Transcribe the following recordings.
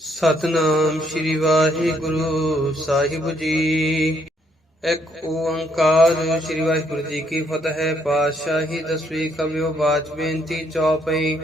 ਸਤਨਾਮ ਸ੍ਰੀ ਵਾਹਿਗੁਰੂ ਸਾਹਿਬ ਜੀ। ਇੱਕ ਓੰਕਾਰ ਸ੍ਰੀ ਵਾਹਿਗੁਰੂ ਜੀ ਕੀ ਫਤਿਹ ਪਾਤਸ਼ਾਹੀ ਦਸਵੀਂ ਕਵਿਓ ਬਾਚ ਬੇਨਤੀ ਚੌਪਈ।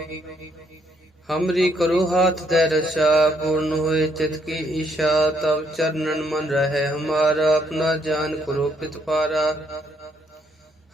ਹਮਰੀ ਕਰੋ ਹਾਥ ਦੇ ਰਚਾ ਪੂਰਨ ਹੋਏ ਚਿਤ ਕੀ ਈਸ਼ਾ ਤਬ ਚਰਨਨ ਮਨ ਰਹੇ, ਹਮਾਰਾ ਆਪਣਾ ਜਾਨ ਕਰੋ ਪਿਤ ਪਾਰਾ।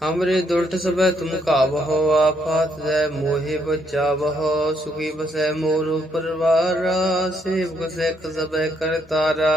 ਹਮਰੇ ਦੁਲਟ ਸਭੈ ਤੁਮ ਕਾਵਹੋ ਆਫਾਤ ਦੇ ਮੋਹਿ ਬਚਾਵਹੋ, ਸੁਖੀ ਬਸੈ ਮੋਰ ਪਰਵਾਰਾ, ਸੇਵਕ ਸੇਖ ਸਭੈ ਕਰਤਾਰਾ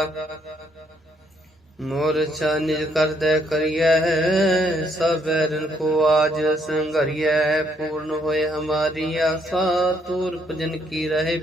ਮੋਰ ਛਾ ਨਿਜ ਕਰਦੈ ਕਰੀਐ ਸਭੈਰਨ ਕੋ ਆਜ ਸੰਗਰੀਐ ਪੂਰਨ ਹੋਏ ਹਮਾਰੀ ਆਸਾ ਤੂਰ ਭਜਨ ਕੀ ਰਹੇ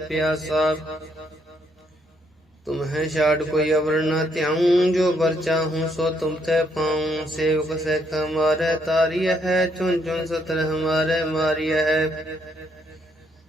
تمہیں شاڑ کوئی ابر نہ تیاؤں جو برچا ہوں سو تم تے پاؤں سیوک سیک ہمارے تاری ہے چن چن ستر ہمارے ماری ہے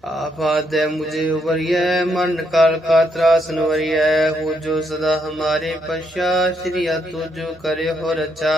آپ آدھے مجھے ابری ہے من کال کا تراس نوری ہے ہو جو صدا ہمارے پشا شریعت تو جو کرے ہو رچا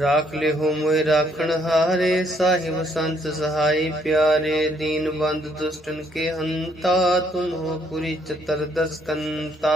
ਰਾਖ ਲਿਹੋ ਮੋਹਿ ਰਾਖਣ ਹਾਰੇ, ਸਾਹਿਬ ਸੰਤ ਸਹਾਈ ਪਿਆਰੇ, ਦੀਨ ਬੰਦ ਦੁਸ਼ਟਨ ਕੇ ਹੰਤਾ ਤੁਮ ਹੋ ਪੁਰੀ ਚਤਰ ਦਸਤੰਤਾ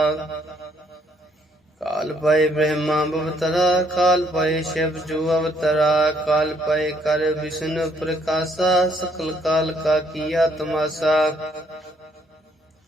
ਕਾਲ ਪਏ ਬ੍ਰਹਮਾ ਬਵਤਰਾ, ਕਾਲ ਪਏ ਸ਼ਿਵ ਜੋ ਅਵਤਰਾ, ਕਾਲ ਪਏ ਕਰ ਵਿਸ਼ਨ ਪ੍ਰਕਾਸ਼ਾ, ਸਕਲ ਕਾਲ ਕਾ ਕੀਆ ਤਮਾਸਾ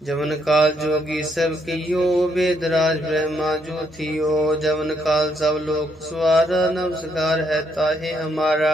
जवन काल जोगी सब कियो वेद राज ब्रह्मा जो थियो जवन काल सब लोक स्वारा नमस्कार है ताहे हमारा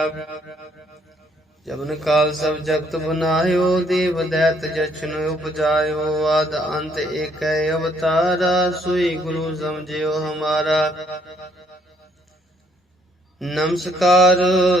जवन काल सब जगत बनायो देव दैत जछन उपजायो आद अंत एक अवतारा सोई गुरु समझियो हमारा ਨਮਸਕਾਰ,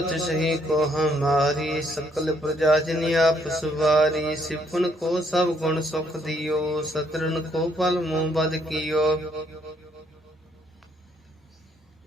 ਤਿਸਹੀ ਕੋ ਹਮਾਰੀ, ਸਕਲ ਪ੍ਰਜਾ ਜਨ ਆਪ ਸੁਵਾਰੀ, ਸਿਫਨ ਕੋ ਸਭ ਗੁਣ ਸੁਖ ਦਿਓ ਸਤਰਨ ਕੋ ਫਲ ਮੋਹ ਬਦ ਕੀਓ।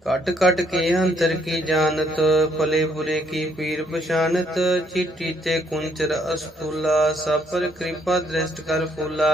ਕਟ ਕਟ ਕੇ ਅੰਤਰ ਕੀ ਜਾਣਤ, ਭਲੇ ਬੁਰੇ ਕੀ ਪੀਰ ਪਛਾਨਤ, ਚਿੱਟੀ ਤੇ ਕੁੰਚਰ ਅਸਫੁਲਾ ਸਭ ਪਰ ਕਿਰਪਾ ਦ੍ਰਿਸ਼ਟ ਕਰ ਫੁਲਾ।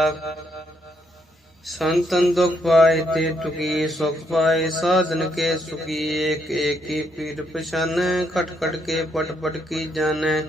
ਸੰਤਨ ਦੁਖ ਪਾਏ ਤੇ ਤੁਕੀ ਸੁਖ ਪਾਏ, ਸਾਧਨ ਕੇ ਸੁਖੀ, ਏਕ ਏਕੀ ਪੀਰ ਪਛਾਨੈ, ਖਟ ਖਟ ਕੇ ਪਟ ਪਟ ਕੀ ਜਾਣੈ।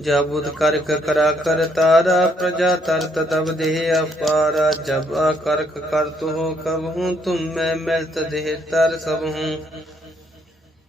ਜਾਬੁਦ ਕਰਕ ਕਰਾ ਕਰ ਤਾਰਾ, ਪ੍ਰਜਾ ਤਰਤ ਤਦਬ ਦੇਹ ਅਪਾਰਾ। ਜਬ ਆ ਕਰ ਤੋ ਕਬ ਹੂੰ, ਤੁਮ ਮੈਂ ਮਿਲਤ ਦੇਹ ਤਰ ਸਭ ਹੂੰ।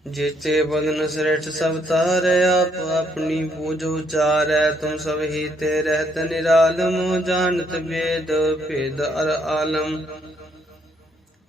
ਜੇਤੇ ਬੰਦਨ ਸ੍ਰੇਸ਼ਟ ਸਭ ਤਾਰੇ, ਆਪ ਆਪਣੀ ਪੂਜ ਉਚਾਰੈ, ਤੁਮ ਸਭ ਹੀ ਤੇ ਰਹਿਤ ਨਿਰਾਲਮ ਜਾਣਤ ਵੇਦ ਭੇਦ ਅਰ ਆਲਮ।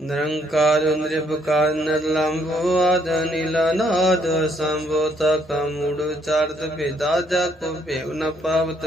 ਨਿਰੰਕਾਰ ਨਿਰਭਕਾਰ ਨਿਰਲੰਭੋ, ਆਦ ਨੀਲਨਾਦ ਸੰਭੋ ਤਕ ਮੂੜ ਚਾਰਤ ਭੇਦਾ ਜਾ ਕੋ ਭੇਵ ਨ ਪਾਵਤ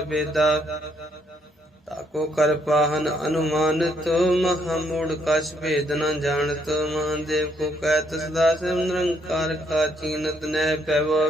ਤਾਕੋ ਕਰ ਪਾਹਨ ਅਨੁਮਾਨਤ ਮਹਾਮੂੜ ਕਛ ਭੇਦ ਨ ਜਾਣਤ, ਮਹਾਦੇਵ ਕੋ ਕਹਿਤ ਸਦਾ ਸਿਵ ਨਿਰੰਕਾਰ ਕਾ ਚੀਨਤ ਨਹਿ ਪੈਵੋ।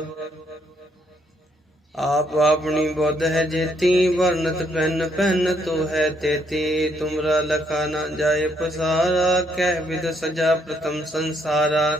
ਆਪ ਆਪਣੀ ਬੁੱਧ ਹੈ ਜੇਤੀ, ਵਰਨਤ ਪੈਨ ਪੈਨ ਤੋ ਹੈ ਤੇਤੀ। ਤੁਮਰਾ ਲਖਾ ਨਾ ਜਾਏ ਪਸਾਰਾ, ਕਹਿ ਵਿਦ ਸਜਾ ਪ੍ਰਤਮ ਸੰਸਾਰਾ।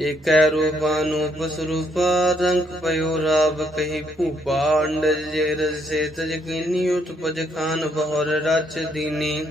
ਏਕੈ ਰੂਪਾਨੂਪ ਸਰੂਪਾ, ਰੰਗ ਪਇਓ ਰਾਵ ਕਹੀ ਭੂਪਾ, ਅੰਡਜ ਜੇ ਰਸੇ ਤਜ ਕੀਨੀ ਉਤਪਜ ਖਾਨ ਬਹੁਰ ਰਚ ਦੀਨੀ।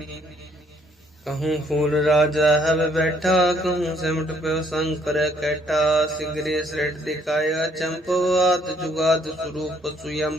ਕਹੂੰ ਫੂਲ ਰਾਜਾ ਹਵ ਬੈਠਾ, ਕਹੂੰ ਸਿਮਟ ਪਿਓ ਸੰਗ ਕੈਟਾ, ਸਿਗਰੇ ਸ੍ਰੇਟ ਦਿਖਾਇਆ ਚੰਪਵਾਤ ਜੁਗਾਦ ਸਰੂਪ ਸੁਯੰ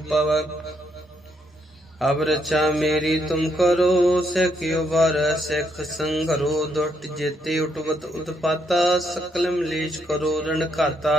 ਅਬ ਰਚਾ ਮੇਰੀ ਤੁਮ ਕਰੋ, ਸਿਖ ਉਬਰ, ਸਿਖ ਸੰਘਰੋ ਦੁਟ ਜੇਤੇ ਉਟਵਤ ਉਤਪਾਤਾ ਸਕਲਮ ਲੇਸ਼ ਕਰੋ, ਰਣ ਘਾਤਾ।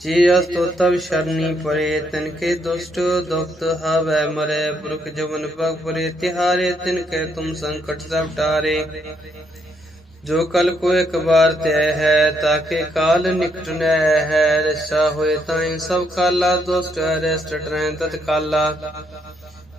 ਜੇ ਅਸਤੋ ਤਵ ਸ਼ਰਨੀ ਪਰੇ, ਤਿਨ ਕੇ ਦੁਸ਼ਟ ਦੁਖਤ ਹਵੈ ਮਰੇ, ਪੁਰਖ ਜਵਨ ਭਗ ਪਰੇ, ਤਿਹਾਰੇ ਤਿਨ ਕੇ ਤੁਮ ਸੰਕਟ ਸਭ ਟਾਰੇ। टारे जो कल को एक बार तय है ताके काल निकट न है रक्षा होए ताई सब काला दुष्ट अरेस्ट ट्रें तत्काला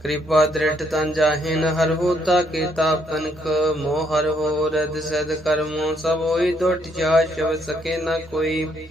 कृपा दृढ़ तन जाहिन हर हो ताके ताप तनक मोह हर हो रद सद कर्मो सब होई दुट जा शव सके न कोई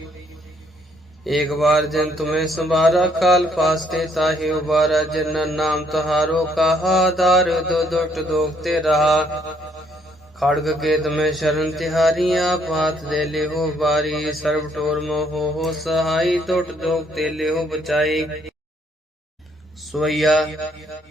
एक बार जन तुम्हें संभारा काल फास्ते ताहि उबारा जन नाम तुहारो कहा दार दो दुट दोगते रहा ਖੜਗ ਕੇ ਮੈਂ ਸ਼ਰਨ ਤਿਹਾਰੀ ਆਪਾਤ ਦੇ ਲਿਓ ਬਾਰੀ ਸਰਬ ਟੋਰ ਮੋਹ ਹੋ ਸਹਾਈ ਟੁੱਟ ਦੋਖ ਤੇ ਲਿਓ ਬਚਾਈ। ਸਵਈਆ,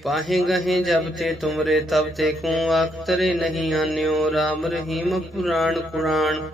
ਪਾਹੇ ਗਹੇ ਜਬ ਤੇ ਤੁਮਰੇ, ਤਬ ਤੇ ਕੂ ਆਖਤਰੇ ਨਹੀਂ ਆਨਿਓ RAM ਰਹੀਮ ਪੁਰਾਣ ਕੁਰਾਨ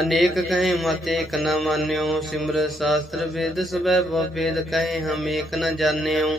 ਅਨੇਕ ਕਹੇ ਮਤ ਏਕ ਨ ਮਾਨਿਓ, ਸਿਮਰ ਸ਼ਾਸਤਰ ਵੇਦ ਸਭੈ ਬੋ ਵੇਦ ਕਹੇ ਹਮ ਏਕ ਨ ਜਾਣਿਓ।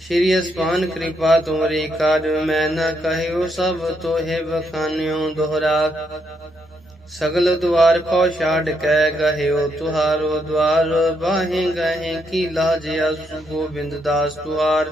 ਸ਼੍ਰੀ ਅਸਪਾਨ ਕਿਰਪਾ ਤੁਮਰੀ ਕਾਜ ਮੈਂ ਨਾ ਕਹਿਓ ਸਭ ਤੋਹੇ ਬਖਾਨਿਓ ਦੁਹਰਾ। ਸਗਲ ਦੁਆਰ ਕੋ ਛਾੜ ਕੈ ਕਹਿਓ ਤੁਹਾਰੋ ਦੁਆਰ ਬਾਹੇ ਗਹੇ ਕੀ ਲਾਜਿਆ ਸੁ ਗੋਬਿੰਦ ਦਾਸ ਤੁਹਾਰ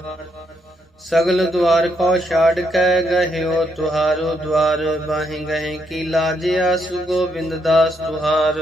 ਸਗਲ ਦੁਆਰ ਕੋ ਛਾੜ ਕੈ ਗਹਿਓ, ਤੁਹਾਰੋ ਦੁਆਰ ਬਾਹੇ ਗਹੇ ਕੀ ਲਾਜਿਆ ਸੁ ਗੋਬਿੰਦ ਦਾਸ ਤੁਹਾਰ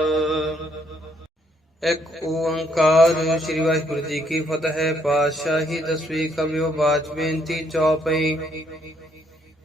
ਇੱਕ ਓੰਕਾਰ ਸ੍ਰੀ ਵਾਹਿਗੁਰੂ ਜੀ ਕੀ ਫਤਿਹ ਪਾਤਸ਼ਾਹੀ ਦਸਵੀਂ ਕਬਿਓ ਬਾਚ ਬੇਨਤੀ ਚੌਪਈ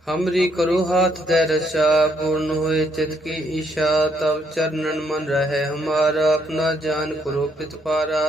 ਹਮਰੀ ਕਰੋ ਹਾਥ ਦੇ ਰਚਾ ਪੂਰਨ ਹੋਏ ਚਿਤ ਕੀ ਈਸ਼ਾ ਤਬ ਚਰਨਨ ਮਨ ਰਹੇ ਹਮਾਰਾ ਆਪਣਾ ਜਾਨ ਕਰੋ ਪਿਤ ਪਾਰਾ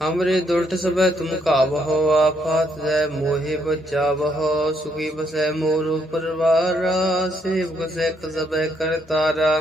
हमरे दुष्ट सबै तुम कावहो आफात जय मोहे बचावहो सुखी बसै मोर परवारा सेवक सैक सबै कर तारा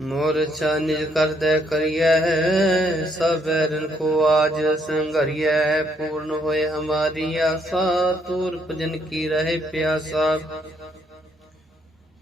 ਮੋਰ ਛਾ ਨਿਜ ਕਰਦੈ ਸਭ ਬੈਰਨ ਕੋ ਆਜ ਸੰਗਰੀਐ ਪੂਰਨ ਹੋਏ ਹਮਾਰੀ ਆਸਾ ਤੂਰ ਭਜਨ ਕੀ ਰਹੇ ਪਿਆਸਾ।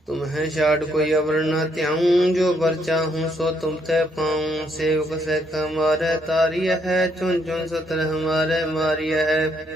ਤੁਮਹਿ ਛਾੜ ਕੋਈ ਅਵਰ ਧਿਆਉ, ਜੋ ਵਰਚਾ ਚਾਹੂੰ ਸੋ ਤੁਮ ਤੇ ਪਾਉ। ਸੇਵਕ ਸੇਖ ਕਮਾਰੇ ਤਾਰੀਐ ਹੈ ਚੁਨ ਚੁਨ ਸਤਰ ਹਮਾਰੇ ਮਾਰੀਐ। ਹੈ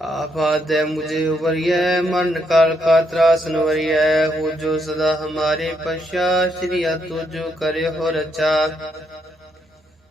है आप आदे मुझे उबरिय मन काल का त्रास नवरिय हो जो सदा हमारे पश्चात श्री तू जो करे हो रचा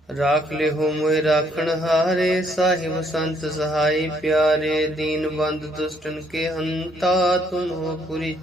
राख ले हो मोह राखण हारे साहिब संत सहाय प्यारे दीन बंद दुष्टन के हंता तुम हो पुरी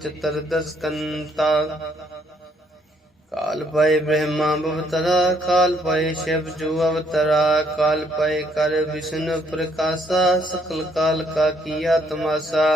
کال پائے برہما بوترا کال پائے شب جو اوترا کال پائے کر وشنو پرکاسا سکل کال کا کیا تماشا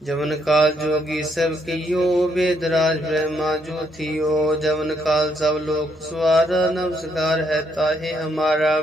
جون کال جوگی سب کیو بے دراج برہما جو تھیو جون کال سب لوک سوارا نمسکار ہے تاہے ہمارا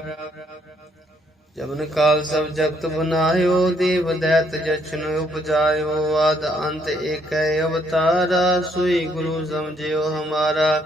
ਜਬਨ ਕਾਲ ਸਭ ਜਗਤ ਬਨਾਇਓ, ਦੇਵ ਦੈਤ ਜਛਨ ਉਪਜਾਇਓ, ਆਦ ਅੰਤ ਏਕੈ ਅਵਤਾਰਾ, ਸੋਈ ਗੁਰੂ ਸਮਝਿਓ ਹਮਾਰਾ।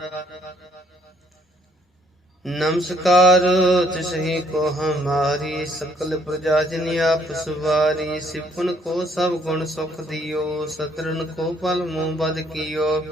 ਨਮਸਕਾਰ, ਤਿਸ ਹੀ ਕੋ ਹਮਾਰੀ, ਸਕਲ ਪ੍ਰਜਾ ਜਨ ਆਪ ਸੁਵਾਰੀ, ਸਿਫਨ ਕੋ ਸਭ ਗੁਣ ਸੁਖ ਦਿਓ, ਸਤਰਨ ਕੋ ਪਲ ਮੋਹ ਕੀਓ।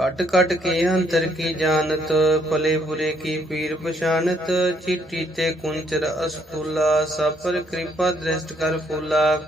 ਕਟ ਕਟ ਕੇ ਅੰਤਰ ਕੀ ਜਾਣਤ, ਭਲੇ ਬੁਰੇ ਕੀ ਪੀਰ ਪਛਾਨਤ ਚਿੱਟੀ ਤੇ ਕੁੰਚਰ ਅਸਤੂਲਾ ਸਭਰ ਕਿਰਪਾ ਦ੍ਰਿਸ਼ਟ ਕਰ ਫੂਲਾ।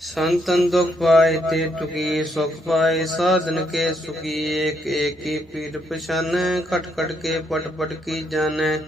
ਸੰਤਨ ਦੁਖ ਪਾਏ ਤੇ ਤੁਕੀ ਸੁਖ ਪਾਏ ਸਾਧਨ ਕੇ ਸੁਖੀ ਏਕ ਏਕੀ ਪੀਰ ਪਛਾਨੈ ਖਟ ਖਟ ਕੇ ਪਟ ਪਟ ਕੀ ਜਾਣੈ।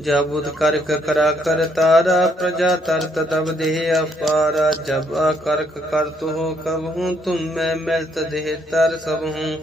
ਜਬ ਉਦ ਕਰਕ ਕਰਾ ਕਰ ਤਾਰਾ, ਪ੍ਰਜਾ ਤਰਤ ਦਬ ਦੇ ਅਪਾਰਾ। ਜਬ ਆ ਕਰਕ ਕਰ ਤੁਹ ਕਬ ਹੂੰ ਤੁਮ ਮੈਂ ਮਿਲਤ ਦੇ ਤਰ ਸਭ ਹੂੰ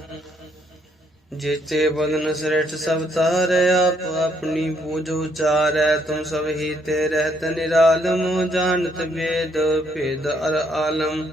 ਜੇਤੇ ਬਦਨ ਸ੍ਰੇਠ ਸਭ ਤਾਰੇ, ਆਪ ਆਪਣੀ ਪੂਜੋ ਉਚਾਰੈ। ਤੁਮ ਸਭ ਹੀ ਤੇ ਰਹਿਤ ਨਿਰਾਲਮ, ਜਾਣਤ ਵੇਦ, ਭੇਦ ਅਰ ਆਲਮ।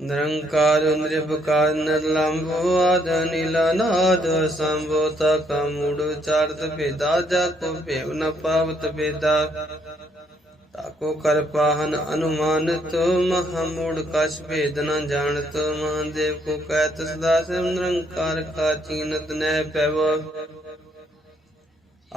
ਨਿਰੰਕਾਰ ਨਿਰਭਕਾਰ ਨਿਰਲੰਭੋ ਆਦ ਨੀਲਨਾਦ ਸੰਭੋ ਤਕ ਮੂੜ ਚਰਤ ਭੇਦਾ ਜਾਕੋ ਭੇਵ ਨ ਪਾਵਤ ਭੇਦਾ ਤਾਕੋ ਕਰ ਪਾਹਨ ਅਨੁਮਾਨਤ ਮਹਾਮੂੜ ਕਛ ਭੇਦ ਨ ਜਾਣਤ ਮਹਾਦੇਵ ਕੋ ਕਹਿ ਤਸਦਾ ਸਿਮ ਨਿਰੰਕਾਰ ਕਾ ਚੀਨਤ ਨਹਿ ਪੈਵੋ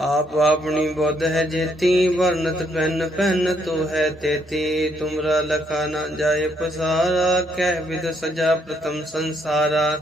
ਆਪ ਆਪਣੀ ਬੁੱਧ ਹੈ ਜੇਤੀ, ਵਰਨਤ ਪੈਨ ਪੈਨ ਤੋ ਹੈ ਤੇਤੀ। ਤੁਮਰਾ ਲਖਾ ਨਾ ਜਾਏ ਪਸਾਰਾ, ਕਹਿ ਵਿਦ ਸਜਾ ਪ੍ਰਥਮ ਸੰਸਾਰਾ।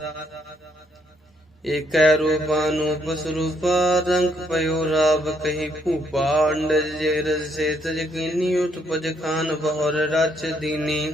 ਏਕੈ ਰੂਪਾ ਨੂਪ ਸਰੂਪਾ, ਰੰਗ ਪਇਓ ਰਾਵ ਕਹੀ ਭੂਪਾ, ਅੰਡਜ ਜੇ ਰਸੇ ਤਜ ਕੀਨੀ, ਉਤਪਜ ਖਾਨ ਬਹੁਰ ਰਚ ਦੀਨੀ।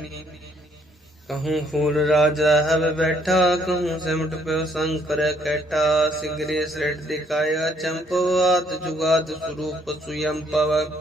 ਕਹੂੰ ਫੂਲ ਰਾਜ ਹਬ ਬੈਠਾ ਕਹੂੰ ਸਿਮਟ ਪਿਓ ਸ਼ੰਕਰ ਕਰੈ ਕੈਟਾ ਸਿੰਗਰੇ ਸ੍ਰਿਟ ਦਿਕਾਇਆ ਚੰਪੋ ਆਤ ਜੁਗਾਦ ਸਰੂਪ ਸੁਯੰ ਪਵਕ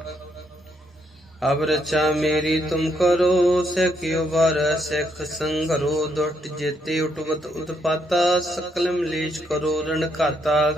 ਅਬ ਰਚਾ ਮੇਰੀ ਤੁਮ ਕਰੋ ਸਿਕਿਓ ਵਰ ਸਿਖ ਸੰਗਰੋ ਦੁੱਟ ਜੇਤੇ ਉਟਵਤ ਉਤਪਾਤਾ ਸਕਲਮ ਲੇਸ਼ ਕਰੋ ਰਣ ਘਾਤਾ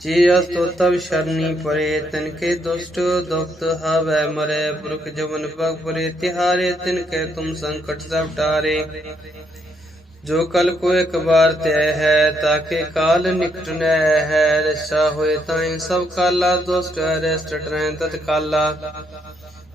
ਜੇ ਅਸਤੋਤਵ ਸ਼ਰਨੀ ਪਰੇ ਤਿਨ ਕੇ ਦੁਸ਼ਟ ਦੁਖਤ ਹਵੈ ਮਰੇ। ਪੁਰਖ ਜਵਨ ਭਗ ਪਰੇ ਤਿਹਾਰੇ ਤਿਨ ਕੇ ਤੁਮ ਸੰਕਟ ਸਭ ਟਾਰੇ ਜੋ ਕਲ ਕੋ ਇੱਕ ਵਾਰ ਤੈ ਹੈ, ਤਾਕੇ ਕਾਲ ਨਿਕਟ ਨੈ ਹੈ। ਰਸਾ ਹੋਏ ਤਾਈ ਸਭ ਕਾਲਾ, ਦੁਸ਼ਟ ਰਸਟ ਟਰੈ ਤਤ ਕਾਲਾ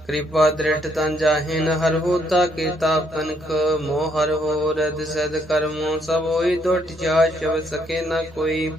ਕਿਰਪਾ ਦ੍ਰਿਟ ਤਨ ਜਾਹਿਨ, ਹਰ ਹੋ ਤਾਕੇ ਤਾਪ ਕਨਕ ਮੋਹ ਹਰ ਹੋ ਰਦ ਸਦ ਕਰਮੋ ਸਭ ਹੋਈ, ਦੁਟ ਜਾ ਸਕੇ ਨਾ ਕੋਈ।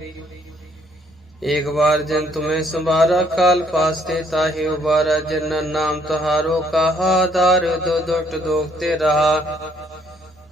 एक बार जन तुम्हें संभारा काल पासते ताहे उबारा जन नाम तहारो कहा दार दो दुष्ट दोखते रहा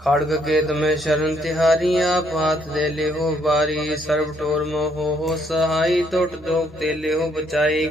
खड़ग केत में शरण तिहारी आप हाथ दे ले हो बारी सर्व टोर मोह हो सहाई दुष्ट दोखते ले हो बचाई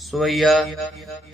सोया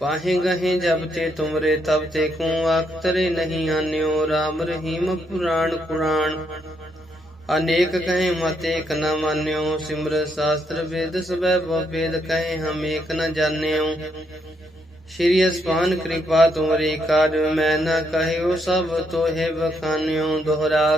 पाहे गहे जब ते तुमरे तब ते को आखतरे नहीं आन्यो राम रहीम पुराण पुराण अनेक कहे मत एक न मान्यो सिमर शास्त्र वेद सब वेद कहे हम एक न जान्यो श्री अस्पान कृपा तुमरी कार्य मैं न कहो सब तो है बखान्यो दोहरा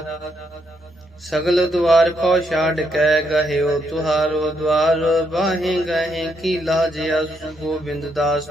सगल द्वार को छाड़ कै गहियो तुहारो द्वार बाहे गहे की लाज असु गोविंद दास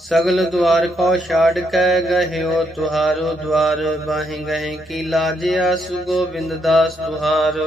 ਸਗਲ ਦੁਆਰ ਕੋ ਛਾੜ ਕੈ ਗਹਿਓ ਤੁਹਾਰੋ ਦੁਆਰ, ਬਾਹੇ ਗਹਿ ਕੀ ਲਾਜਿਆ ਸੁ ਗੋਬਿੰਦ ਦਾਸ ਤੁਹਾਰ।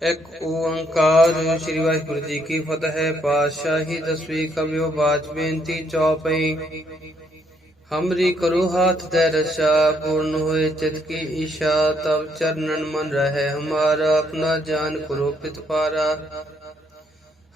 ਇਕ ਓੰਕਾਰ ਸ੍ਰੀ ਵਾਹਿਗੁਰੂ ਜੀ ਕੀ ਫਤਿਹ, ਪਾਤਸ਼ਾਹੀ ਦਸਵੀਂ ਕਵਿਓ ਬਾਚ ਬੇਨਤੀ ਚੌਪਈ। ਹਮਰੀ ਕਰੋ ਹਾਥ ਦੇ ਰਸ਼ਾ, ਪੂਰਨ ਹੋਏ ਚਿਤ ਕੀ ਈਸ਼ਾ ਤਬ ਚਰਨਨ ਮਨ ਰਹੇ ਹਮਾਰਾ, ਆਪਣਾ ਜਾਨ ਕਰੋ ਪਿਤ ਪਾਰਾ।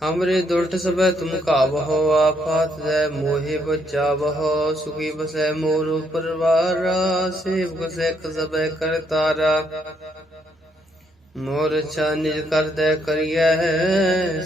हमरे दुष्ट सब तुम कावहो आप हाथ दे मोहे बचावहो सुखी बसे मोर परवारा सेवक से सब कर तारा मोर अच्छा निज कर दे करिए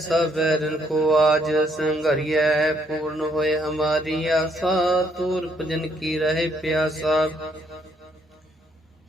सब बैरन को आज संघरिय पूर्ण होए हमारी आशा तूर भजन की रहे प्यासा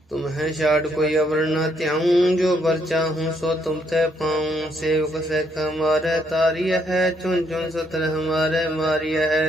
تم ہے شاٹ کوئی ورنہ تیاؤں، جو برچا ہوں سو تم تے پاؤں۔ سیوک سیکھ ہمارے تاری ہے، چن چن ستر ہمارے ماری ہے۔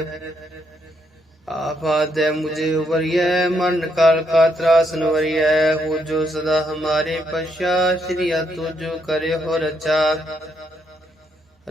آفات ہے مجھے ابری ہے، من کال کا تراس نوری ہے۔ ہو جو صدا ہمارے پشا، شریعت تو جو کرے ہو رچا۔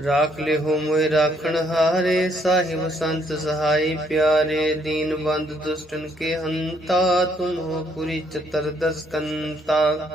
ਰਾਖ ਲਿਹੋ ਮੋਇ ਰਾਖਣ ਹਾਰੇ, ਸਾਹਿਬ ਸੰਤ ਸਹਾਈ ਪਿਆਰੇ, ਦੀਨ ਬੰਦ ਦੁਸ਼ਟਨ ਕੇ ਹੰਤਾ ਤੁਮ ਹੋ ਪੁਰੀ ਚਤਰ ਦਸਕੰਤਾ।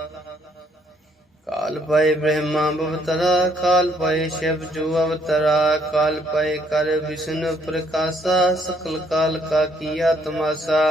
ਕਾਲ ਪਏ ਬ੍ਰਹਮਾ ਬਵਤਰਾ, ਕਾਲ ਪਏ ਸ਼ਿਵ ਜੂ ਅਵਤਰਾ, ਕਾਲ ਪਏ ਕਰ ਵਿਸ਼ਨ ਪ੍ਰਕਾਸ਼ਾ, ਸਕਲ ਕਾਲ ਕਾ ਕੀਆ ਤਮਾਸਾ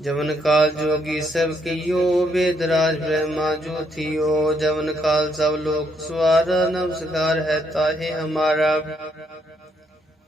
ਜਵਨ ਕਾਲ ਜੋਗੀ ਸਭ ਕੀਓ ਵੇਦ ਰਾਜ ਬ੍ਰਹਮਾ ਜੋ ਥਿਓ। ਜਵਨ ਕਾਲ ਸਭ ਲੋਕ ਸਵਾਰਾ ਨਮਸਕਾਰ ਹੈ ਤਾਹੇ ਹਮਾਰਾ।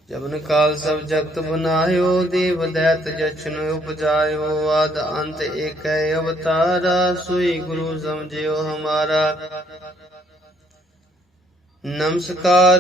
ਜਵਨ ਕਾਲ ਸਭ ਜਗਤ ਬਨਾਇਓ, ਦੇਵ ਦੈਤ ਜਚਨ ਉਪਜਾਇਓ। ਆਦ ਅੰਤ ਏਕੈ ਅਵਤਾਰਾ, ਸੋਈ ਗੁਰੂ ਸਮਝਿਓ ਹਮਾਰਾ। नमस्कार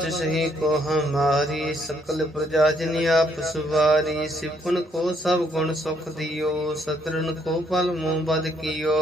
तिसही को हमारी सकल प्रजा जन आप सुवारी सिपुन को सब गुण सुख दियो सतरन को फल मुंह बद कियो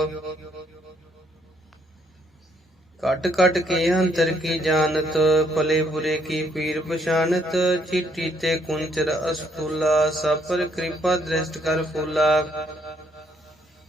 कट कट के अंतर की जानत पले बुरे की पीर पछानत चिट्ठी ते कुंचर अस्फुला सपर कृपा दृष्ट कर फूला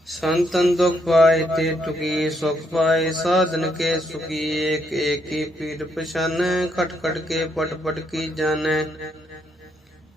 ਸੰਤਨ ਦੁਖ ਪਾਏ ਤੇ ਤੁਕੀ ਸੁਖ ਪਾਏ, ਸਾਧਨ ਕੇ ਸੁਖੀ, ਏਕ ਏਕੀ ਪੀਰ ਪਛਾਨੈ, ਖਟ ਖਟ ਕੇ ਪਟ ਪਟ ਕੀ ਜਾਣੈ।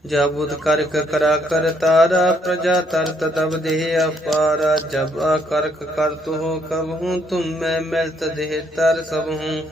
ਜਾਬੁਦ ਕਰਕ ਕਰਾ ਕਰ ਤਾਰਾ, ਪ੍ਰਜਾ ਤਰ ਤਦਬ ਦੇਹ ਅਪਾਰਾ। ਜਬ ਆ ਕਰ ਤੋ ਕਬ ਹੂੰ, ਤੁਮ ਮੈਂ ਮਿਲਤ ਦੇਹ ਤਰ ਸਭ ਹੂੰ।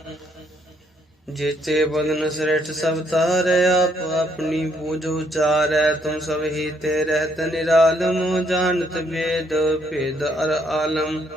ਜੇਤੇ ਬਦਨ ਸ੍ਰੇਠ ਸਭ ਤਾਰੇ, ਆਪ ਆਪਣੀ ਪੂਜ ਉਚਾਰੈ, ਤੁਮ ਸਭ ਹੀ ਤੇ ਰਹਿਤ ਨਿਰਾਲਮ ਜਾਣਤ ਵੇਦ, ਭੇਦ ਅਰ ਆਲਮ।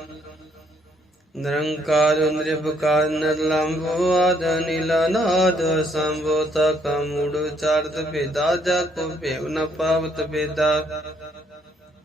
ਨਿਰੰਕਾਰ ਨਿਰਭਕਾਰ ਨਿਰਲੰਭੋ, ਆਦ ਨੀਲਨਾਦ ਸੰਭੋ ਤਕ ਮੂੜ ਚਾਰਤ ਭੇਦਾ ਜਾ ਕੋ ਭੇਵ ਨ ਪਾਵਤ ਭੇਦਾ।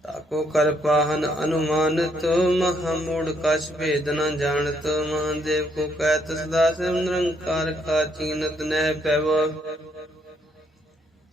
ਤਾਕੋ ਕਰ ਪਾਹਨ ਅਨੁਮਾਨਤ ਮਹਾਮੂੜ ਕਛ ਭੇਦ ਨ ਜਾਣਤ, ਮਹਾਦੇਵ ਕੋ ਕਹਿਤ ਸਦਾ ਸਿਵ ਨਿਰੰਕਾਰ ਕਾ ਚੀਨਤ ਨਹਿ ਪੈਵੋ।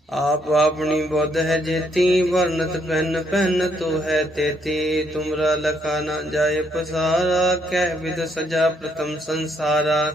ਆਪ ਆਪਣੀ ਬੁੱਧ ਹੈ ਜੇਤੀ ਵਰਨਤ ਪੈਨ ਪੈਨ ਤੋ ਹੈ ਤੇਤੀ। ਤੁਮਰਾ ਲਖਾ ਨਾ ਜਾਏ ਪਸਾਰਾ, ਕਹਿ ਵਿਦ ਸਜਾ ਪ੍ਰਥਮ ਸੰਸਾਰਾ।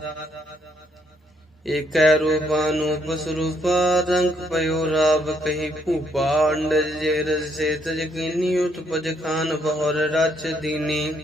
ਏਕੈ ਰੂਪਾਨੂਪ ਸਰੂਪਾ, ਰੰਗ ਪਇਓ ਰਾਵ ਕਹੀ ਭੂਪਾ, ਅੰਡਜ ਜੇ ਰਸੇ ਤਜ ਕੀਨੀ, ਉਤਪਜ ਖਾਨ ਬਹੁਰ ਰਚ ਦੀਨੀ।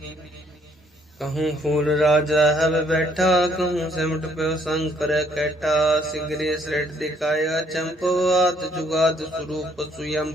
ਕਹੂੰ ਫੂਲ ਰਾਜਾ ਹਵ ਬੈਠਾ, ਕਹੂੰ ਸਿਮਟ ਪਿਓ ਸੰਗ ਕੈਟਾ। ਸਿਗਰੇ ਸ੍ਰੇਟ ਦਿਖਾਇਆ ਚੰਪਵਾਤ ਜੁਗਾਦ ਸਰੂਪ ਸੁਯੰ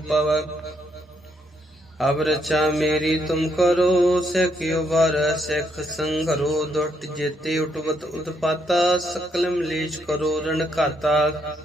ਅਬ ਰਚਾ ਮੇਰੀ ਤੁਮ ਕਰੋ, ਸਿਖ ਉਬਰ, ਸਿਖ ਸੰਘਰੋ ਦੁਟ ਜੇਤੇ ਉਟਵਤ ਉਤਪਾਤਾ, ਸਕਲਮ ਲੇਸ਼ ਕਰੋ, ਰਣ ਘਾਤਾ।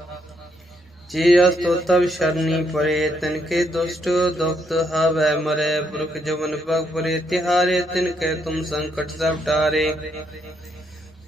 ਜੇ ਅਸਤੋ ਤਬ ਸ਼ਰਨੀ ਪਰੇ, ਤਿਨ ਕੇ ਦੁਸ਼ਟ ਦੁਖਤ ਹਵੈ ਮਰੇ, ਪੁਰਖ ਜਵਨ ਭਗ ਪਰੇ, ਤਿਹਾਰੇ ਤਿਨ ਕੇ ਤੁਮ ਸੰਕਟ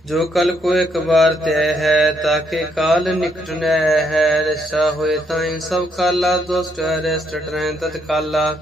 ਜੋ ਕਲ ਕੋ ਇੱਕ ਵਾਰ ਤੇ ਹੈ ਤਾਕੇ ਕਾਲ ਨਿਕਟ ਨੈ ਹੈ ਰਸਾ ਹੋਏ ਤਾਈ ਸਭ ਕਾਲਾ ਦੁਸ਼ਟ ਰਸਟ ਟਰੈ ਤਤ ਕਾਲਾ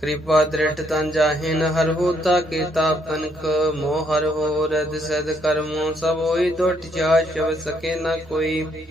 ਕਿਰਪਾ ਦ੍ਰਿਟ ਤਨ ਜਾਹਿਨ ਹਰ ਹੋਤਾ ਕੇ ਤਾਪ ਤਨਕ ਮੋਹ ਹਰ ਹੋ ਰਦ ਸਦ ਕਰਮੋ ਸਭ ਹੋਈ ਦੁਟ ਜਾ ਸ਼ਬ ਸਕੇ ਨਾ ਕੋਈ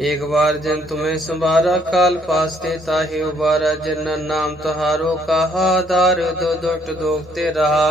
एक बार जन तुम्हें संभारा काल पासते ताहे उबारा जन नाम तहारो कहा दार दो दुट दोखते रहा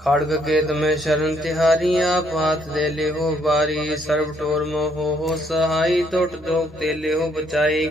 ਖੜਗ ਕੇ ਤਮੈ ਸ਼ਰਨ ਤਿਹਾਰੀ ਆਪ ਹਾਥ ਦੇ ਲਿਓ ਬਾਰੀ ਸਰਬ ਟੋਰ ਮੋਹ ਹੋ ਸਹਾਈ ਟੁੱਟ ਦੋਖ ਤੇ ਲਿਓ ਬਚਾਈ।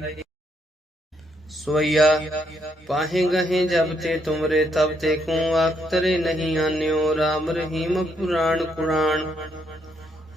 ਸਵਈਆ, ਪਾਹੇ ਗਹੇ ਜਬ ਤੇ ਤੁਮਰੇ, ਤਬ ਤੇ ਕੂ ਅਕਤਰੇ ਨਹੀਂ ਆਨਿਓ, ਰਾਮ ਰਹੀਮ ਪੁਰਾਣ ਕੁਰਾਨ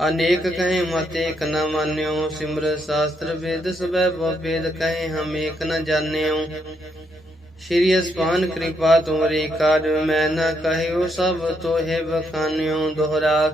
ਅਨੇਕ ਕਹੇ ਮਤ ਏਕ ਨ ਮਾਨਿਓ, ਸਿਮਰ ਸ਼ਾਸਤਰ ਵੇਦ ਸਭੈ ਵੇਦ ਕਹੇ ਹਮ ਏਕ ਨ ਜਾਣਿਓ। ਸ਼੍ਰੀ ਅਸਪਾਨ ਕਿਰਪਾ ਤੁਮਰੇ ਕਰ ਮੈਂ ਨਾ ਕਹਿਓ ਸਭ ਤੋਹੇ ਬਖਾਨਿਓ ਦੁਹਰਾ।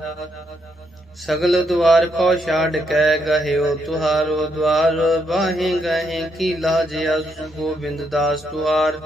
ਸਗਲ ਦੁਆਰ ਕੋ ਛਾੜ ਕੈ ਕਹਿਓ ਤੁਹਾਰੋ ਦੁਆਰ ਬਾਹੇ ਗਹੇ ਕੀ ਲਾਜਿਆ ਸੁ ਗੋਬਿੰਦ ਦਾਸ ਤੁਹਾਰ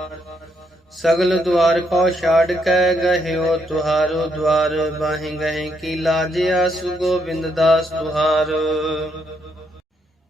ਸਗਲ ਦੁਆਰ ਕੋ ਛਾੜ ਕੈ ਗਹਿਓ, ਤੁਹਾਰੋ ਦੁਆਰ ਬਾਹੇ ਗਹੇ ਕੀ ਲਾਜਿਆ ਸੁ ਗੋਬਿੰਦ ਦਾਸ ਤੁਹਾਰ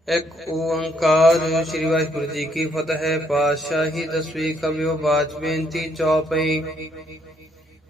ਇੱਕ ਓੰਕਾਰ ਸ੍ਰੀ ਵਾਹਿਗੁਰੂ ਜੀ ਕੀ ਫਤਿਹ ਪਾਤਸ਼ਾਹੀ ਦਸਵੀਂ ਕਵਿਓ ਬਾਚ ਬੇਨਤੀ ਚੌਪਈ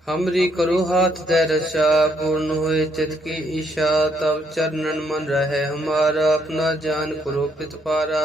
हमरी करो हाथ दे रचा पूर्ण होए चित की ईशा तब चरणन मन रहे हमारा अपना जान करो पित पारा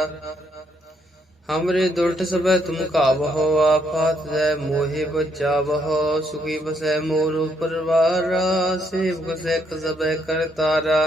हमरे दुर्ट सब तुम कावहो आफात दे मोहे बचावहो सुखी बसे मोर परवारा सेवक से सब कर तारा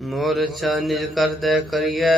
मोर अच्छा निज कर दे करिए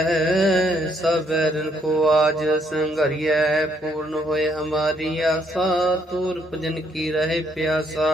सब बैरन को आज संघरिय पूर्ण होए हमारी आशा तूर भजन की रहे प्यासा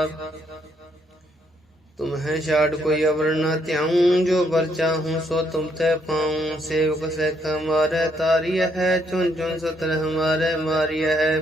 तुम्हें छाड़ कोई अवर न त्याऊं जो बर चाहूं सो तुम ते पाऊं सेवक से हमारे तारिय है चुन चुन सतर हमारे मारिय है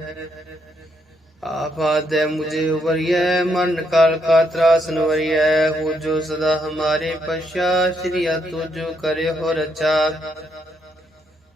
आप आदे मुझे उबरिय मन काल का त्रासन वरिय हो जो सदा हमारे पश्चात श्री तू जो करे हो रचा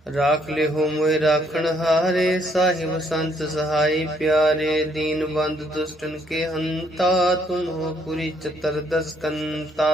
राख ले हो मोह राखण हारे साहिब संत सहाय प्यारे दीन बंद दुष्टन के हंता तुम हो पुरी चतुर्दश कंता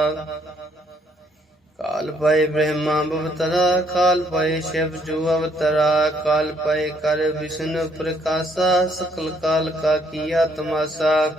ਕਾਲ ਪਏ ਬ੍ਰਹਮਾ ਬਵਤਰਾ, ਕਾਲ ਪਏ ਸ਼ਿਵ ਜੋ ਅਵਤਰਾ, ਕਾਲ ਪਏ ਕਰ ਵਿਸ਼ਨ ਪ੍ਰਕਾਸ਼ਾ, ਸਕਲ ਕਾਲ ਕਾ ਕੀਆ ਤਮਾਸਾ।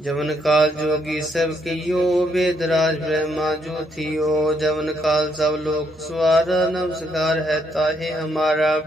ਜਵਨ ਕਾਲ ਜੋਗੀ ਸਭ ਕੀਓ, ਵੇਦ ਰਾਜ ਬ੍ਰਹਮਾ ਜੋ ਥਿਓ। ਜਵਨ ਕਾਲ ਸਭ ਲੋਕ ਸਵਾਰ ਨਮਸਕਾਰ ਹੈ ਤਾਹੇ ਹਮਾਰਾ।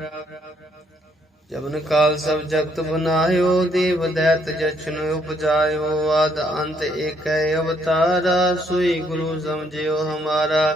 ਜਬਨ ਕਾਲ ਸਭ ਜਗਤ ਬਨਾਇਓ, ਦੇਵ ਦੈਤ ਜਛਨ ਉਪਜਾਇਓ, ਆਦ ਅੰਤ ਏਕੈ ਅਵਤਾਰਾ, ਸੋਈ ਗੁਰੂ ਸਮਝਿਓ ਹਮਾਰਾ।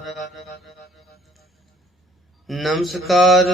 ਨਮਸਕਾਰ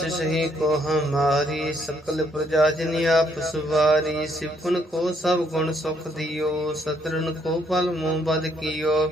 ਤਿਸਹੀ ਕੋ ਹਮਾਰੀ, ਸਕਲ ਪ੍ਰਜਾ ਜਨ ਆਪ ਸੁਵਾਰੀ, ਸਿਫਨ ਕੋ ਸਭ ਗੁਣ ਸੁਖ ਦਿਓ, ਸਤਰਨ ਕੋ ਫਲ ਮੋਹ ਕੀਓ।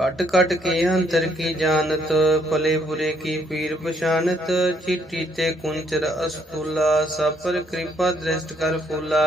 ਕਟ ਕਟ ਕੇ ਅੰਤਰ ਕੀ ਜਾਣਤ, ਭਲੇ ਬੁਰੇ ਕੀ ਪੀਰ ਪਛਾਨਤ, ਚਿੱਟੀ ਤੇ ਕੁੰਚਰ ਅਸਤੂਲਾ ਸਫਰ ਕਿਰਪਾ ਦ੍ਰਿਸ਼ਟ ਕਰ ਫੂਲਾ।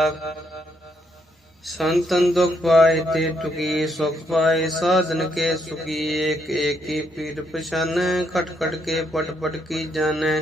ਸੰਤਨ ਦੁਖ ਪਾਏ ਤੇ ਟੁਕੀ ਸੁਖ ਪਾਏ ਸਾਧਨ ਕੇ ਸੁਖੀ, ਏਕ ਏਕੀ ਪੀਰ ਪਛਾਨੈ, ਖਟ ਖਟ ਕੇ ਪਟ ਪਟ ਕੀ ਜਾਣੈ।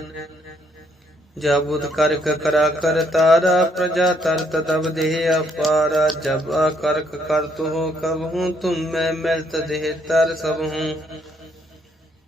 ਜਬ ਕਰਕ ਕਰਾ ਕਰ ਤਾਰਾ, ਪ੍ਰਜਾ ਤਰਤ ਤਬ ਦੇਹ ਅਪਾਰਾ, ਜਬ ਆ ਕਰਕ ਕਰ ਤੁਹ ਕਬ ਹੂੰ ਤੁਮ ਮੈਂ ਮਿਲਤ ਦੇਹ ਤਰ ਸਭ ਹੂੰ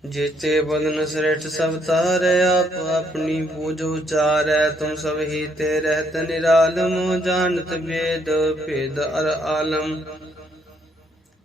ਜੇਤੇ ਬਦਨ ਸ੍ਰੇਠ ਸਭ ਤਾਰੈ, ਆਪ ਆਪਣੀ ਪੂਜੋ ਉਚਾਰੈ, ਤੁਮ ਸਭ ਹੀ ਤੇ ਰਹਿਤ ਨਿਰਾਲਮ, ਜਾਣਤ ਵੇਦ, ਭੇਦ ਅਰ ਆਲਮ।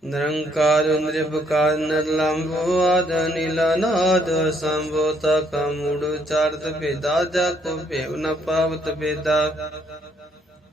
ਨਿਰੰਕਾਰ ਨਿਰਭਕਾਰ ਨਿਰਲੰਭੋ ਆਦ ਨੀਲਨਾਦ ਸੰਭੋ ਤਕ ਮੂੜ ਚਾਰਤ ਭੇਦਾ ਜਾਕੋ ਭੇਵ ਨ ਪਾਵਤ ਭੇਦਾ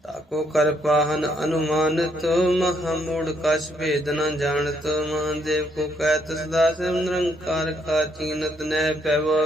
ਤਾਕੋ ਕਰ ਪਾਹਨ ਅਨੁਮਾਨਤ ਮਹਾਮੂੜ ਕਛ ਭੇਦ ਨ ਜਾਣਤ ਮਹਾਦੇਵ ਕੋ ਕਹਿਤ ਸਦਾ ਸਿਮ ਨਿਰੰਕਾਰ ਕਾ ਚੀਨਤ ਨਹਿ ਪੈਵੋ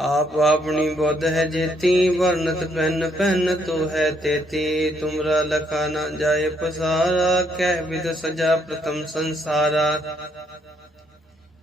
ਆਪ ਆਪਣੀ ਬੁੱਧ ਹੈ ਜੇਤੀ ਵਰਨਤ ਪੈਨ ਪੈਨ ਤੋ ਹੈ ਤੇਤੀ। ਤੁਮਰਾ ਲਖਾ ਨਾ ਜਾਏ ਪਸਾਰਾ, ਕਹਿ ਵਿਦ ਸਜਾ ਪ੍ਰਥਮ ਸੰਸਾਰਾ।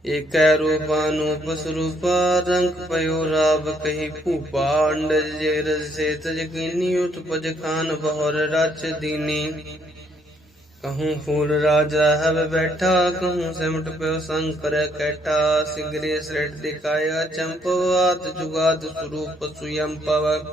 ਏਕੈ ਰੂਪਾ ਨੂੰ ਬਸਰੂਪਾ ਰੰਗ ਪਇਓ ਰਾਵ ਕਹੀ ਭੂਪਾ ਅੰਡ ਜੇ ਰਸੇ ਤਜ ਕੀਨੀ ਉਤਪਜ ਖਾਨ ਬਹੁਰ ਰਚ ਦੀਨੀ। ਕਹੂੰ ਫੂਲ ਰਾਜ ਰਹਿਬ ਬੈਠਾ ਕਹੂੰ ਸਿਮਟ ਪਿਓ ਸੰਗ ਕਰੈ ਕੈਟਾ ਸਿਗਰੇ ਸ੍ਰਿਟ ਦਿਕਾਇਆ ਚੰਪਵਾਤ ਜੁਗਾਦ ਸਰੂਪ ਸੁਯੰ ਪਵਕ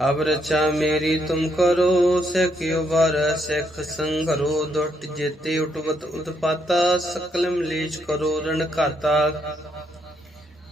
ਅਬ ਰਚਾ ਮੇਰੀ ਤੁਮ ਕਰੋ ਸਿਕਿਓ ਵਰ ਸਿਖ ਸੰਘਰੋ ਦੁਟ ਜੇਤੇ ਉਟਵਤ ਉਤਪਾਤਾ ਸਕਲਮ ਲੇਚ ਕਰੋ ਰਣ ਘਾਤਾ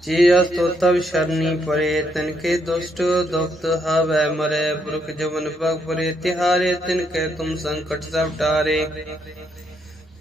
ਜੇ ਅਸਤੋ ਤਬ ਸ਼ਰਨੀ ਪਰੇ ਤਿਨ ਕੇ ਦੁਸ਼ਟ ਦੁਖਤ ਹਵੈ ਮਰੇ। ਪੁਰਖ ਜਵਨ ਭਗ ਪਰੇ ਤਿਹਾਰੇ ਤਿਨ ਕੇ ਤੁਮ ਸੰਕਟ ਸਭ ਟਾਰੇ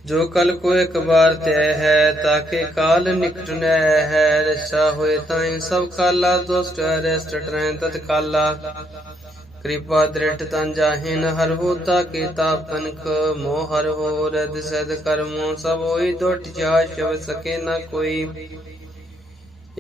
ਜੋ ਕਲ ਕੋ ਇੱਕ ਵਾਰ ਤੈ ਹੈ, ਤਾਕੇ ਕਾਲ ਨਿਕਟ ਨੈ ਹੈ। ਰਸਾ ਹੋਏ ਤਾਈ ਸਭ ਕਾਲਾ, ਦੁਸ਼ਟ ਹੈ ਟਟਰੈ ਤਤ ਕਾਲਾ ਕਿਰਪਾ ਦ੍ਰਿਟ ਤਨ ਜਾਹਿਨ, ਹਰ ਹੋ ਤਾਕੇ ਤਾਪ ਤਨਕ ਮੋਹ ਹਰ ਹੋ ਰਦ ਸਦ ਕਰਮੋ ਸਭ ਹੋਈ, ਦੁਟ ਜਾ ਸਕੇ ਨਾ ਕੋਈ।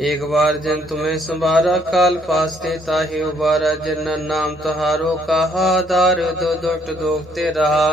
एक बार जन तुम्हें संभारा काल पासते ताहि उबारा जन नाम तहारो कहा दार दो दुट दोखते रहा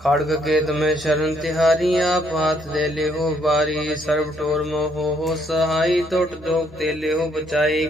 खड़ग गेद में शरण तिहारिया पात दे ले हो बारी सर्व टोर मोह हो सहाई दुट दोखते ले हो बचाई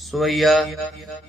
सोया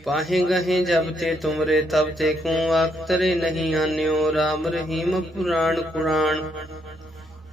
पाहे गहे जब ते तुमरे तब ते कू आखतरे नहीं आन्यो राम रहीम पुराण कुरान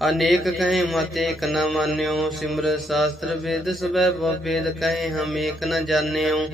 ਅਨੇਕ ਕਹੇ ਮਤ ਏਕ ਨ ਮਾਨਿਓ, ਸਿਮਰ ਸਾਸਤਰ ਵੇਦ ਸਭੈ ਬੋ ਵੇਦ ਕਹੇ ਹਮ ਏਕ ਨ ਜਾਣਿਓ।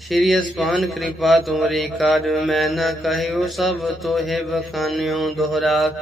ਸ਼੍ਰੀ ਅਸਪਾਨ ਕਿਰਪਾ ਤੁਮਰੀ ਕਾਜ ਮੈਂ ਨ ਕਹਿਓ, ਸਭ ਤੋਹਿ ਬਖਾਨਿਓ ਦੁਹਰਾ।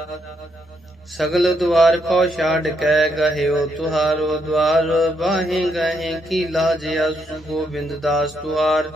ਸਗਲ ਦੁਆਰ ਕੋ ਛਾੜ ਕੈ ਕਹਿਓ ਤੁਹਾਰੋ ਦੁਆਰ ਬਾਹੇ ਗਹੇ ਕੀ ਲਾਜ ਅਸ ਗੋਬਿੰਦ ਦਾਸ ਤੁਹਾਰ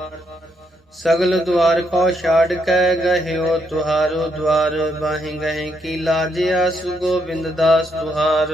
ਸਗਲ ਦੁਆਰ ਕੋ ਛਾੜ ਕੈ ਗਹਿਓ ਤੁਹਾਰੋ ਦੁਆਰ, ਬਾਹੀ ਗਹਿ ਕੀ ਲਾਜਿਆ ਸੁ ਗੋਬਿੰਦ ਦਾਸ ਤੁਹਾਰ।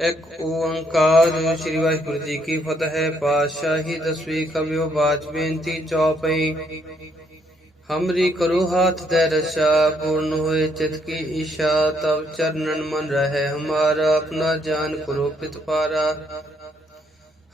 ਇੱਕ ਓੰਕਾਰ ਸ੍ਰੀ ਵਾਹਿਗੁਰੂ ਜੀ ਕੀ ਫਤਿਹ ਪਾਤਸ਼ਾਹੀ ਦਸਵੀਂ ਕਵਿਓ ਬਾਜ ਬੇਨਤੀ ਚੌਪਈ। ਹਮਰੀ ਕਰੋ ਹਾਥ ਦੇ ਰਸ਼ਾ, ਪੂਰਨ ਹੋਏ ਚਿਤ ਕੀ ਈਸ਼ਾ ਤਬ ਚਰਨਨ ਮਨ ਰਹੇ ਹਮਾਰਾ, ਆਪਣਾ ਜਾਨ ਕਰੋ ਪਿਤ ਪਾਰਾ।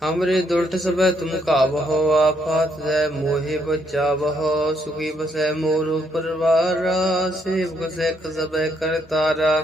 हमरे दुष्ट सब तुम कावहो आफात दे मोहे बचावहो सुखी बसे मोर परवारा सेवक से सब कर तारा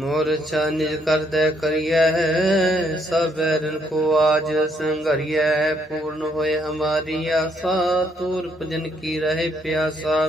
मोर अच्छा निज कर दे करिए सब बैरन को आज संघरिय पूर्ण होए हमारी आशा तूर भजन की रहे प्यासा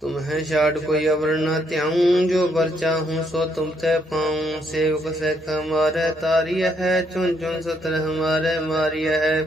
تم ہے شاٹ کوئی ورنہ تیاؤں جو برچا ہوں سو تم تے پاؤں سیوک سیک ہمارے تاریہ ہے چن چن ستر ہمارے ماریہ ہے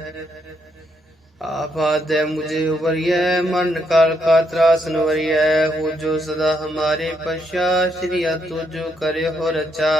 آپ آدھے مجھے ابریہ ہے من کال کا تراس نوریہ ہے ہو جو صدا ہمارے پشا شریعت تو جو کرے ہو رچا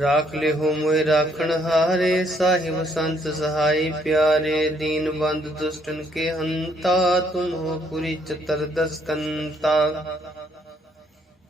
ਰਾਖ ਲਿਹੋ ਮੋਇ ਰਾਖਣ ਹਾਰੇ, ਸਾਹਿਬ ਸੰਤ ਸਹਾਈ ਪਿਆਰੇ, ਦੀਨ ਬੰਦ ਦੁਸ਼ਟਨ ਕੇ ਹੰਤਾ ਤੁਮ ਹੋ ਪੁਰੀ ਚਤਰ ਦਸਕੰਤਾ।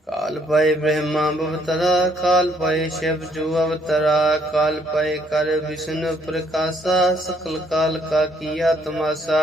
ਕਾਲ ਪਏ ਬ੍ਰਹਮਾ ਬਵਤਰਾ, ਕਾਲ ਪਏ ਸ਼ਿਵ ਜੂ ਅਵਤਰਾ, ਕਾਲ ਪਏ ਕਰ ਵਿਸ਼ਨ ਪ੍ਰਕਾਸ਼ਾ, ਸਕਲ ਕਾਲ ਕਾ ਕੀਆ ਤਮਾਸਾ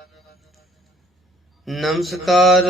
ਨਮਸਕਾਰ,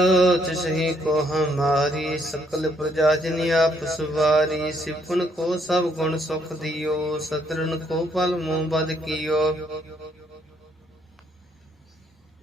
ਤਿਸਹੀ ਕੋ ਹਮਾਰੀ, ਸਕਲ ਪ੍ਰਜਾ ਜਨ ਆਪ ਸੁਵਾਰੀ, ਸਿਫਨ ਕੋ ਸਭ ਗੁਣ ਸੁਖ ਦਿਓ ਸਤਰਨ ਕੋ ਪਲ ਮੋਹ ਬਦ ਕੀਓ।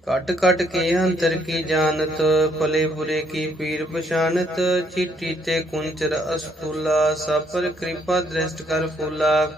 ਕਟ ਕਟ ਕੇ ਅੰਤਰ ਕੀ ਜਾਣਤ ਪਲੇ ਬੁਰੇ ਕੀ ਪੀਰ ਪਛਾਨਤ, ਚਿੱਟੀ ਤੇ ਕੁੰਚਰ ਅਸਤੂਲਾ ਸਭ ਪਰ ਕਿਰਪਾ ਦ੍ਰਿਸ਼ਟ ਕਰ ਫੂਲਾ।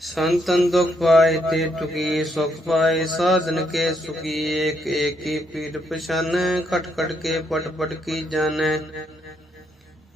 ਸੰਤਨ ਦੁਖ ਪਾਏ ਤੇ ਟੁਕੀ ਸੁਖ ਪਾਏ, ਸਾਧਨ ਕੇ ਸੁਖੀ, ਏਕ ਏਕੀ ਪੀਰ ਪਛਾਨੈ, ਖਟ ਖਟ ਕੇ ਪਟ ਪਟ ਕੀ ਜਾਣੈ।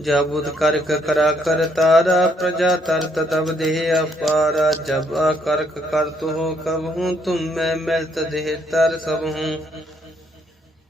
ਜਾਬੁਦ ਕਰਕ ਕਰਾ ਕਰ ਤਾਰਾ, ਪ੍ਰਜਾ ਤਰ ਤਬ ਦੇਹ ਅਪਾਰਾ। ਜਬ ਆ ਕਰ ਤੋ ਕਬ ਹੂੰ, ਤੁਮ ਮੈਂ ਮਿਲਤ ਦੇਹ ਤਰ ਸਭ ਹੂੰ।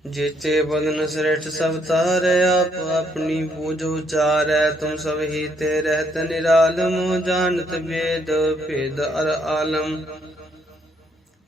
ਜੇਚੇ ਬਦਨ ਸ੍ਰੇਠ ਸਭ ਤਾਰੇ, ਆਪ ਆਪਣੀ ਪੂਜ ਉਚਾਰੈ, ਤੁਮ ਸਭ ਹੀ ਤੇ ਰਹਿਤ ਨਿਰਾਲਮ ਜਾਣਤ ਵੇਦ, ਭੇਦ ਅਰ ਆਲਮ।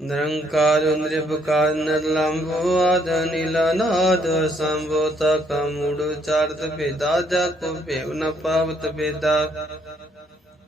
ਨਿਰੰਕਾਰ ਨਿਰਭਕਾਰ ਨਿਰਲੰਭੋ, ਆਦ ਨੀਲਨਾਦ ਸੰਭੋ ਤਕ ਮੂੜ ਚਾਰਤ ਭੇਦਾ ਜਾ ਕੋ ਭੇਵ ਨ ਪਾਵਤ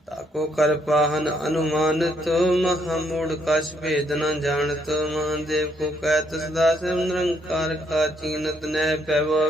ਤਾਕੋ ਕਰ ਪਾਹਨ ਅਨੁਮਾਨਤ ਮਹਾਮੂੜ ਕਛ ਭੇਦ ਨ ਜਾਣਤ ਮਹਾਦੇਵ ਕੋ ਕਹਿ ਤਿਸ ਦਾਸ ਨਿਰੰਕਾਰ ਕਾ ਚੀਨਤ ਨਹਿ ਪੈਵੋ।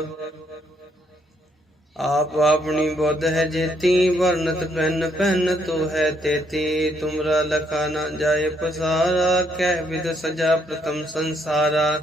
ਆਪ ਆਪਣੀ ਬੁੱਧ ਹੈ ਜੇਤੀ, ਵਰਨਤ ਪੈਨ ਪੈਨ ਤੋ ਹੈ ਤੇਤੀ। ਤੁਮਰਾ ਲਖਾ ਨਾ ਜਾਏ ਪਸਾਰਾ, ਕਹਿ ਵਿਦ ਸਜਾ ਪ੍ਰਤਮ ਸੰਸਾਰਾ।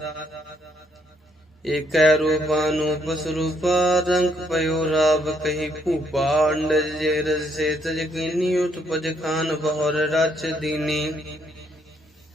ਏਕੈ ਰੂਪਾਨੂਪ ਸਰੂਪਾ, ਰੰਗ ਪਇਓ ਰਾਵ ਕਹੀ ਭੂਪਾ, ਅੰਡਜ ਜੇ ਰਸੇ ਤਜ ਕੀਨੀ, ਉਤਪਜ ਖਾਨ ਬਹੁਰ ਰਚ ਦੀਨੀ।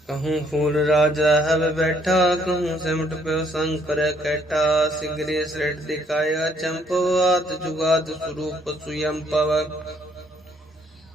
ਕਹੂੰ ਫੂਲ ਰਾਜਾ ਹਵ ਬੈਠਾ, ਕਹੂੰ ਸਿਮਟ ਪਿਓ ਸੰਕਰ ਕੈਟਾ, ਸਿਗਰੇ ਸ੍ਰਿਟ ਦਿਖਾਇਆ ਚੰਪਵਾਤ ਜੁਗਾਦ ਸਰੂਪ ਸੁਯੰ ਪਵ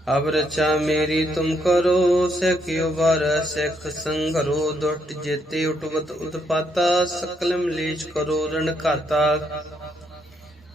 ਅਬ ਰਚਾ ਮੇਰੀ ਤੁਮ ਕਰੋ ਸਿਖਿਓ ਵਰ ਸਿਖ ਸੰਘਰੋ ਦੁਟ ਜੇਤੇ ਉਟਵਤ ਉਤਪਾਤਾ ਸਕਲ ਮਲੇਸ਼ ਕਰੋ, ਰਣ ਘਾਤਾ।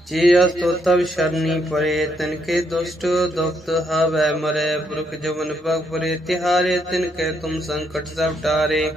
ਜੇ ਅਸਤੋ ਤਬ ਸ਼ਰਨੀ ਪਰੇ, ਤਿਨ ਕੇ ਦੁਸ਼ਟ ਦੁਖਤ ਹਵੈ ਮਰੇ, ਪੁਰਖ ਜਵਨ ਪਗ ਪਰੇ, ਤਿਹਾਰੇ ਤਿਨ ਕੇ ਤੁਮ ਸੰਕਟ ਸਭ ਟਾਰੇ।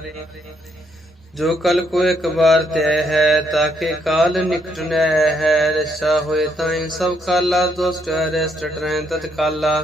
ਜੋ ਕਲ ਕੋ ਇੱਕ ਬਾਰ ਤੈ ਹੈ ਤਾਕੇ ਕਾਲ ਨਿਕਟ ਨੈ ਹੈ, ਰਸਾ ਹੋਏ ਤਾਈ ਸਭ ਕਾਲਾ, ਦੁਸ਼ਟ ਰੈਸਟ ਟਰੈ ਤਤ ਕਾਲਾ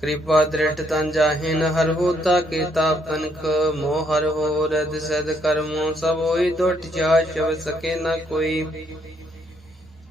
ਕਿਰਪਾ ਦ੍ਰਿਟ ਤਨ ਜਾਹਿਨ ਹਰ ਹੋਤਾ ਕੇ ਤਾਪ ਤਨਕ ਮੋਹ ਹਰ ਹੋ ਰਦ ਸਦ ਕਰਮੋ ਸਭ ਹੋਈ ਦੁਟ ਜਾ ਸ਼ਬ ਸਕੇ ਨਾ ਕੋਈ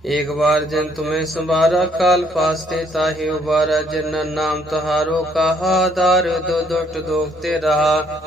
एक बार जन तुम्हें संभारा काल पासते ताहि उबारा जन नाम तहारो कहा दार दो दुट दोखते रहा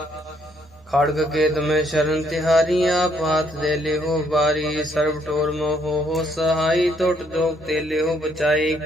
खड़ग गेद में शरण तिहारियां पात दे ले हो बारी सर्व टोर मोह हो सहाई दुट दोखते ले हो बचाई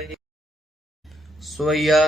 ਸਵਈਆ,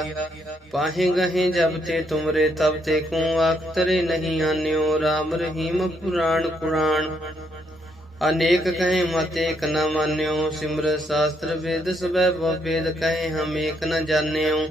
ਪਾਹੇ ਗਹੇ ਜਬ ਤੇ ਤੁਮਰੇ, ਤਬ ਤੇ ਕੂ ਆਖਤਰੇ ਨਹੀਂ ਆਨਿਓ RAM ਰਹੀਮ ਪੁਰਾਣ ਕੁਰਾਨ ਅਨੇਕ ਕਹੇ ਮਤ ਏਕ ਨ ਮਾਨਿਓ, ਸਿਮਰ ਸਾਸਤਰ ਵੇਦ ਸਭੈ ਬੋ ਵੇਦ ਕਹੇ ਹਮ ਏਕ ਨ ਜਾਣਿਓ।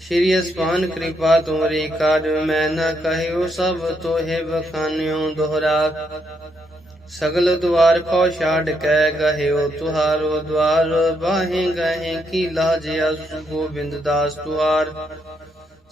ਸ਼੍ਰੀ ਅਸਪਾਨ ਕਿਰਪਾ ਤੁਮਰੀ ਕਾਜ ਮੈਂ ਨ ਕਹਿਓ ਸਭ ਤੋਹੇ ਬਖਾਨਿਓ ਦੋਹਰਾ ਸਗਲ ਦੁਆਰ ਕੋ ਛਾੜ ਕੈ ਗਹਿਓ, ਤੁਹਾਰੋ ਦੁਆਰ ਬਾਹੇ ਗਹੇ ਕੀ ਲਾਜ ਅਸੁ ਗੋਬਿੰਦ ਦਾਸ ਤੁਹਾਰ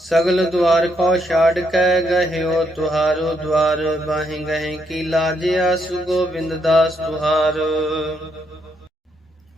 ਸਗਲ ਦੁਆਰ ਕੋ ਛਾੜ ਕੈ ਗਹਿਓ, ਤੁਹਾਰੋ ਦੁਆਰ ਬਾਹੇ ਗਹੇ ਕੀ ਲਾਜ ਅਸੁ ਗੋਬਿੰਦ ਦਾਸ ਤੁਹਾਰ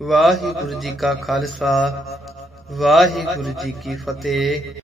ਵਾਹਿਗੁਰੂ ਜੀ ਕਾ ਖਾਲਸਾ, ਵਾਹਿਗੁਰੂ ਜੀ ਕੀ ਫਤਿਹ।